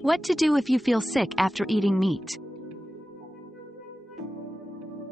What to do if you feel sick after eating meat.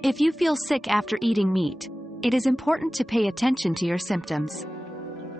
If you feel sick after eating meat, it is important to pay attention to your symptoms.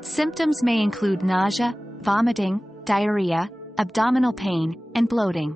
Symptoms may include nausea, vomiting, diarrhea, abdominal pain, and bloating.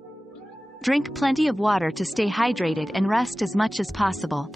Drink plenty of water to stay hydrated and rest as much as possible.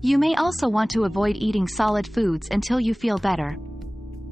You may also want to avoid eating solid foods until you feel better.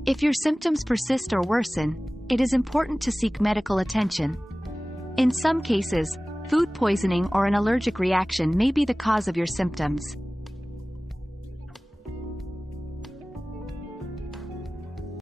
If your symptoms persist or worsen, it is important to seek medical attention. In some cases, food poisoning or an allergic reaction may be the cause of your symptoms.